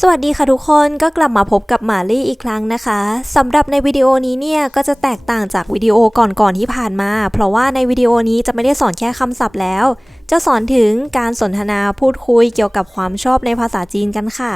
สวัสดีค่ะทุกคนก็กลับมาพบกับหมาลี่อีกครั้งนะคะสำหรับในวิดีโอนี้เนี่ยก็จะแตกต่างจากวิดีโอก่อนๆที่ผ่านมา เพราะว่าในวิดีโอนี้จะไม่ได้สอนแค่คำศัพท์แล้ว จะสอนถึงการสนทนาพูดคุยเกี่ยวกับความชอบในภาษาจีนกันค่ะ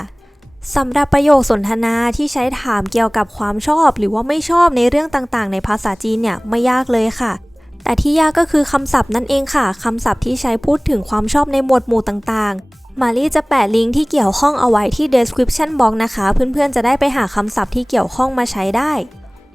สำหรับประโยคสนทนาที่ใช้ถามเกี่ยวกับความชอบ หรือว่าไม่ชอบในเรื่องต่างๆ ในภาษาจีนเนี่ยไม่ยากเลยค่ะ แต่ที่ยากก็คือคำศัพท์นั่นเองค่ะคำศัพท์ที่ใช้พูดถึงความชอบในหมวดหมู่ต่างๆ มารีจะแปะลิงก์ที่เกี่ยวข้องเอาไว้ที่ description box นะคะ เพื่อนๆจะได้ไปหาคำศัพท์ที่เกี่ยวข้องมาใช้ได้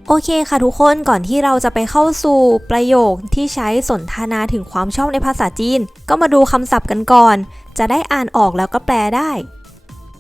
โอเคค่ะทุกคนก่อนที่เราจะไปเข้าสู่ประโยคที่ใช้สนทนาถึงความชอบในภาษาจีน ก็มาดูคำศัพท์กันก่อน จะได้อ่านออกแล้วก็แปลได้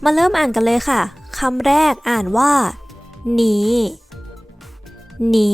มาเริ่มอ่านกันเลยค่ะคำแรกอ่านว่าหนีหนี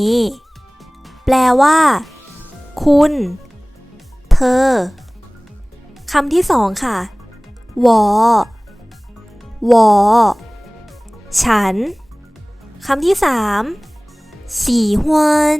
แปลว่า คุณ เธอ คำที่สองค่ะวอวอฉัน คำที่สามสีฮวน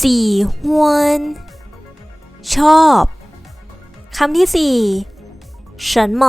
สีฮวนชอบ คำที่สี่什么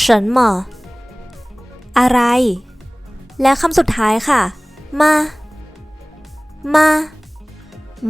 什么อะไร และคำสุดท้ายค่ะ มา มา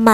ไหม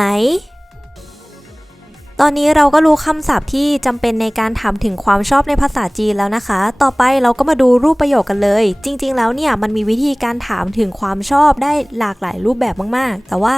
ตอนนี้เราก็รู้คำศัพท์ที่จำเป็นในการถามถึงความชอบในภาษาจีนแล้วนะคะ ต่อไปเราก็มาดูรูปประโยคกันเลย จริงๆ แล้วเนี่ยมันมีวิธีการถามถึงความชอบได้หลากหลายรูปแบบมากๆ แต่ว่า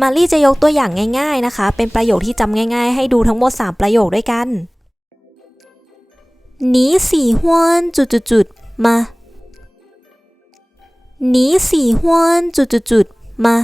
มารี่จะยกตัวอย่างง่าย ๆนะคะ เป็นประโยคที่จำง่าย ๆ ให้ดูทั้งหมด 3 ประโยคด้วยกัน你喜欢จุดจุดๆๆมา你喜欢จุดจุดๆๆมา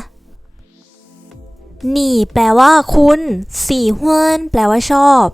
หนี่แปลว่าคุณสี่ฮวนแปลว่าชอบ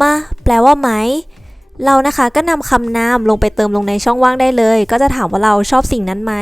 มาแปลว่าไหม เรานะคะก็นำคำนามลงไปเติมลงในช่องว่างได้เลย ก็จะถามว่าเราชอบสิ่งนั้นไหม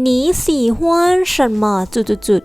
หนีสี่ฮวนฉันหมอจุดจุดจุด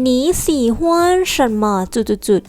หนีสี่ฮวนฉันหมอจุดจุดจุด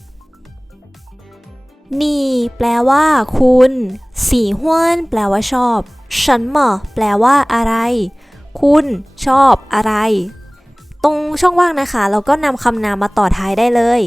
หนีแปลว่า คุณ สี่ห้วน แปลว่าชอบฉันหมอแปลว่าอะไร คุณชอบอะไร ตรงช่องว่างนะคะ เราก็นำคำนามมาต่อท้ายได้เลย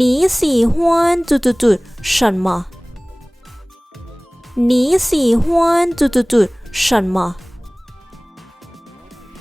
你喜欢จุดจุดจุด什么你喜欢จุดจุดจุด什么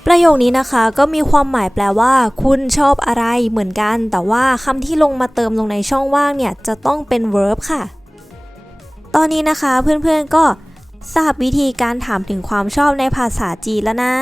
ประโยคนี้นะคะก็มีความหมายแปลว่า คุณชอบอะไรเหมือนกัน แต่ว่าคำที่ลงมาเติมลงในช่องว่างเนี่ยจะต้องเป็น verb ค่ะ ตอนนี้นะคะเพื่อนๆก็ ทราบวิธีการถามถึงความชอบในภาษาจีนแล้วนะ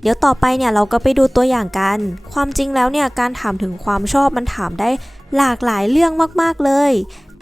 เดี๋ยวต่อไปเนี่ยเราก็ไปดูตัวอย่างกัน ความจริงแล้วเนี่ยการถามถึงความชอบมันถามได้หลากหลายเรื่องมากๆเลย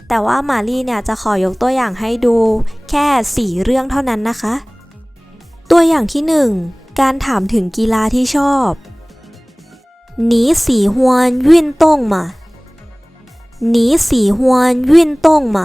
แต่ว่ามารีเนี่ยจะขอยกตัวอย่างให้ดู แค่ 4 เรื่องเท่านั้นนะคะ ตัวอย่างที่ 1 การถามถึงกีฬาที่ชอบ你喜欢运动吗你喜欢运动吗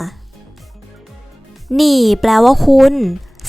นี่แปลว่าคุณ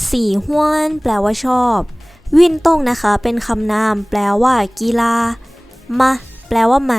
สีห้วน แปลว่าชอบ วินต้งนะคะ เป็นคำนาม แปลว่า กีฬา มา แปลว่าไหม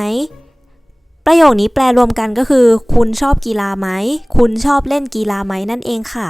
ประโยคนี้แปลรวมกันก็คือ คุณชอบกีฬาไหม คุณชอบเล่นกีฬาไหมนั่นเองค่ะ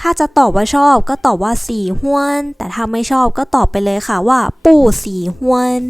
ถ้าจะตอบว่าชอบก็ตอบว่าสีห้วน แต่ถ้าไม่ชอบก็ตอบไปเลยค่ะว่า ปู่สีห้วน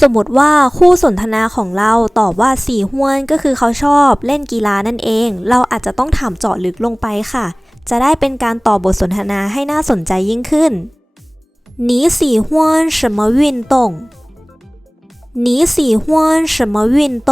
สมมติว่าคู่สนทนาของเราตอบว่าสีห้วนก็คือเขาชอบเล่นกีฬานั่นเอง เราอาจจะต้องถามเจาะลึกลงไปค่ะ จะได้เป็นการต่อบทสนทนาให้น่าสนใจยิ่งขึ้น你喜欢什么运动你喜欢什么运动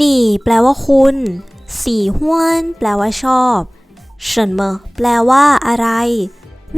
นี่แปลว่าคุณสีห้วนแปลว่าชอบ什么แปลว่าอะไร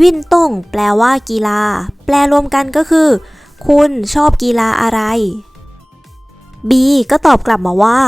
วินต้งแปลว่ากีฬา แปลรวมกันก็คือ คุณชอบกีฬาอะไร B ก็ตอบกลับมาว่า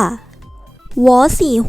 我喜欢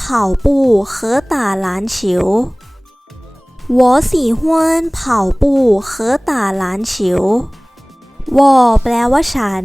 跑步和打篮球我喜欢跑步和打篮球我แปลว่าฉัน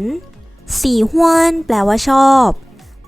สีห้วนแปลว่าชอบ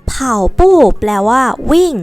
เผาปู้แปลว่า วิ่ง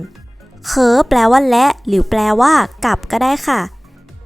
เคอแปลว่าและ หรือแปลว่ากับก็ได้ค่ะ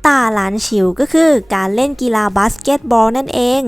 ตาหลานฉิวก็คือการเล่นกีฬาบาสเกตบอลนั่นเอง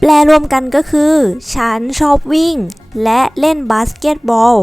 แปลรวมกันก็คือ ฉันชอบวิ่ง และเล่นบาสเกตบอล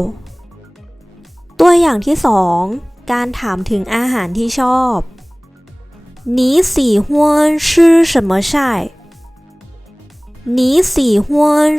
ตัวอย่างที่ 2 การถามถึงอาหารที่ชอบ你喜欢吃什么菜 你喜欢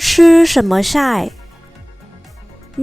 吃什么菜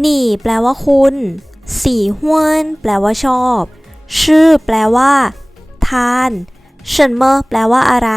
นี่แปลว่าคุณสีฮวนแปลว่าชอบ ชื่อ แปลว่า ทานเฉินเมอแปลว่าอะไร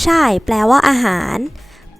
ใช่ แปลว่าอาหาร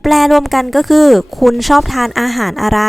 แปลรวมกันก็คือ คุณชอบทานอาหารอะไร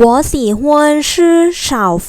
我喜欢吃炒饭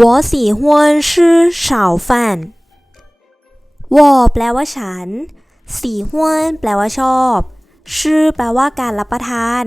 我喜欢吃炒饭我แปลว่าฉัน สีห้วนแปลว่าชอบ ชื่อ แปลว่าการรับประทาน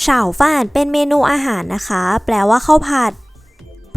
เฉาฟ่านเป็นเมนูอาหารนะคะ แปลว่าข้าวผัด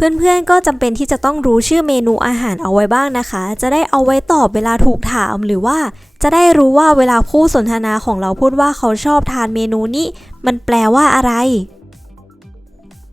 เพื่อนๆก็จำเป็นที่จะต้องรู้ชื่อเมนูอาหารเอาไว้บ้างนะคะ จะได้เอาไว้ตอบเวลาถูกถาม หรือว่าจะได้รู้ว่าเวลาคู่สนทนาของเราพูดว่าเขาชอบทานเมนูนี้ มันแปลว่าอะไร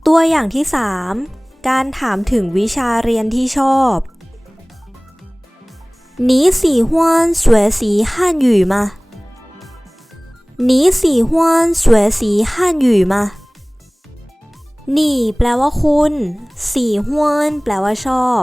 ตัวอย่างที่ 3 การถามถึงวิชาเรียนที่ชอบ你喜欢学习汉语吗你喜欢学习汉语吗 นี่แปลว่าคุณ สีฮวนแปลว่าชอบ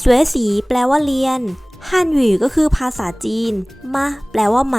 สวยสีแปลว่าเรียนฮั่นหยู่ก็คือภาษาจีน มา แปลว่าไหม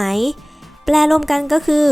แปลรวมกันก็คือ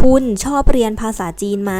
คุณชอบเรียนภาษาจีนไหม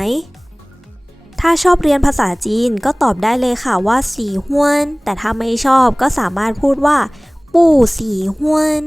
ถ้าชอบเรียนภาษาจีนก็ตอบได้เลยค่ะว่า สีฮวน แต่ถ้าไม่ชอบก็สามารถพูดว่า ปู่ สีฮวน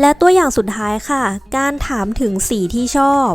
และตัวอย่างสุดท้ายค่ะ การถามถึงสีที่ชอบ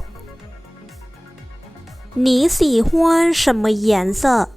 你喜欢什么颜色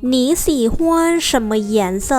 你喜欢什么颜色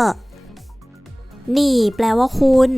นี่แปลว่าคุณ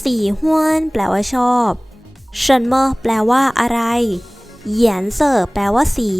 สีห้วนแปลว่าชอบ什么แปลว่าอะไรเหยียนเซอแปลว่าสี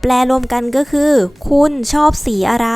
แปลรวมกันก็คือ คุณชอบสีอะไร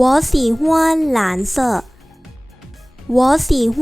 我喜欢蓝色我喜欢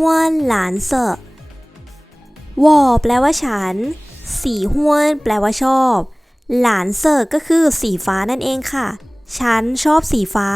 蓝色我แปลว่าฉัน สีห้วนแปลว่าชอบ หลานเซอร์ก็คือสีฟ้านั่นเองค่ะ ฉันชอบสีฟ้า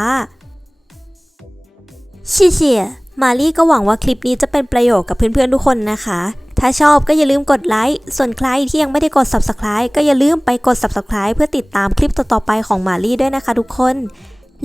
ชิเชียมารีก็หวังว่าคลิปนี้จะเป็นประโยชน์กับเพื่อนๆทุกคนนะคะ ถ้าชอบก็อย่าลืมกดไลค์ ส่วนใครที่ยังไม่ได้กด Subscribe ก็อย่าลืมไปกด Subscribe เพื่อติดตามคลิปต่อๆไปของมารีด้วยนะคะทุกคน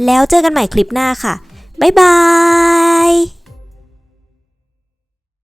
แล้วเจอกันใหม่คลิปหน้าค่ะ บ๊ายบาย